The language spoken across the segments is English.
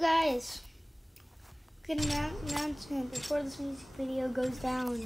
Guys, good annou- announcement before this music video goes down.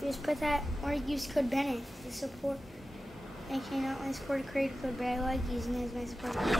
Just put that or use code Bennett to support. I cannot my support creator code, but I like using it as my support code.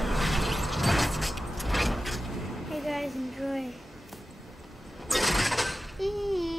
Hey guys, enjoy. Mm-hmm.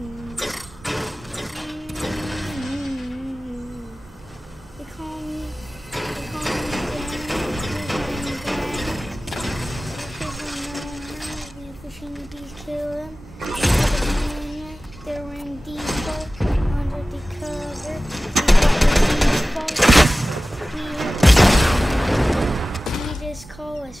Call us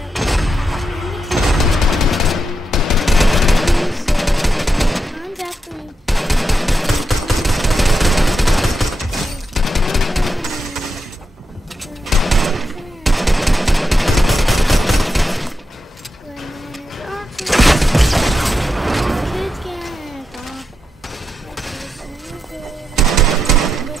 The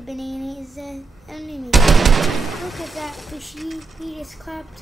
banana is enemy. Look at that fishy. Just clapped.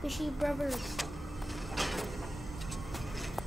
Fishy brothers.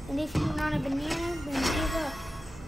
And if you're not a banana, then give up.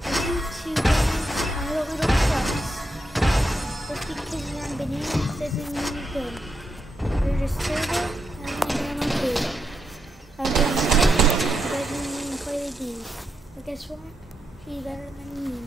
And you two the little clubs. Just because you're a banana doesn't mean you're good. And you play the game. But guess what? She's better than me.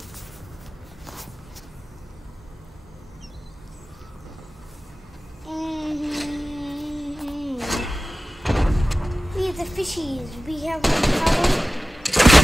We have the fishies. We have one power.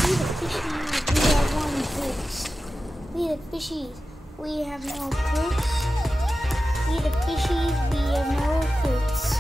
We the fishies. We have one boots. We the fishies. We have no boots. We the fishies. We have no boots.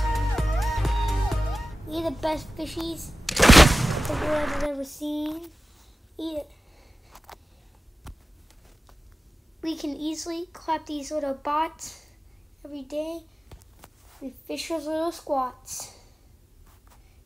We the best fishies the world has ever seen. We, we can easily clap these little bots every day. We fish those little squats.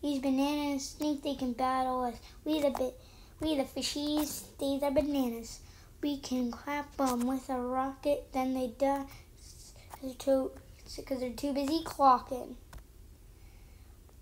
These bananas think they can battle us. We the bit, we the fishies. They the bananas. We can clap them with a rocket, then they die because they're too busy clocking.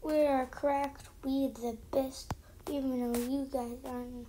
We are cracked. We the best, even though you guys aren't.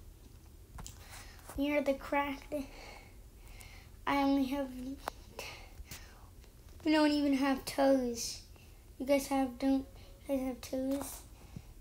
We are the cracked. I only have we don't even have toes. You guys have don't you guys have toes?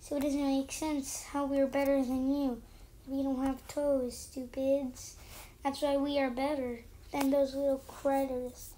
So it doesn't make sense how we're better than you. We don't have toes, stupids. That's why we are better than those little predators.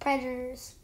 Predators.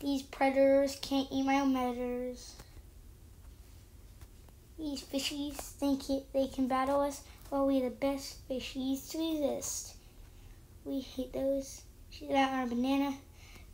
These predators can't eat my medders. These fishies think they can battle us. Well, we're the best fishies to exist. We hate those. She's out our banana.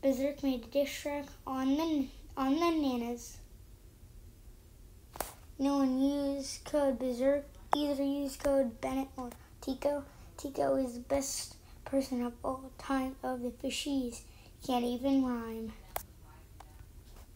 Berserk made a diss track on the on the nanas. No one use code Berserk. Either use code Bennett or Tico. Tico is the best person of all time of the fishies. Can't even rhyme.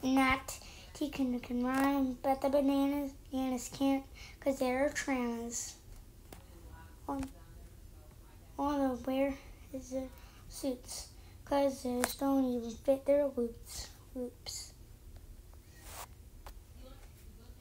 Not Tico can rhyme, but the bananas bananas can't because they're tramas. On all the wear is their suits because theirs don't even fit their loops. loops.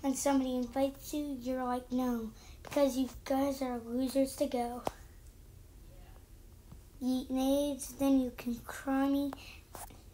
When somebody invites you, you're like, no, because you guys are losers to go. Eat nades, then you can cry me,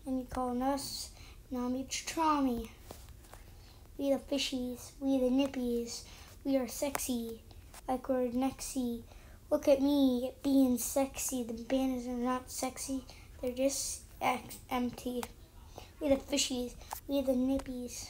and you call us Nami Trami. We the fishies, we the nippies, we are sexy, like we're nexy. Look at me being sexy. The bananas are not sexy, they're just empty. We the fishies, we the nippies,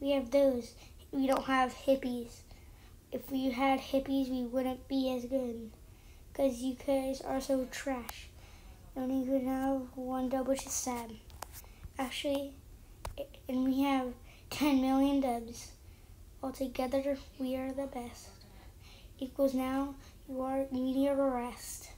we have those. we don't have hippies. If we had hippies, we wouldn't be as good. Because you guys are so trash. Don't even have one dub, which is sad. Actually, and we have 10 million dubs. Altogether, we are the best. Equals now, you are media arrest.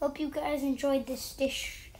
Hope you guys enjoyed this dish.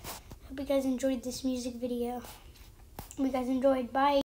Hope you guys enjoyed this music video. Hope you guys enjoyed. Bye.